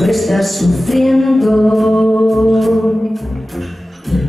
Estás sufriendo.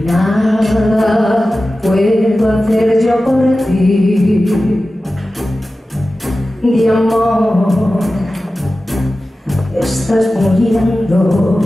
Nada puedo hacer yo por ti. De amor estás muriendo.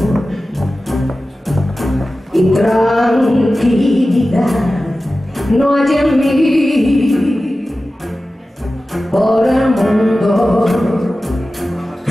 Y tranquilidad no hay en mí.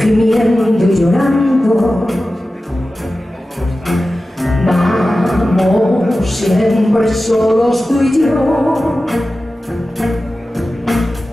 Gimiendo y llorando. Vamos siempre solos tú y yo.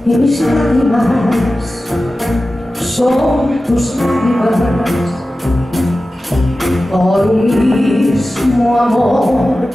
Y mis lágrimas son tus lágrimas. Por un mismo amor,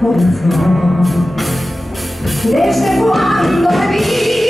corazón. ¿Desde cuando te vi?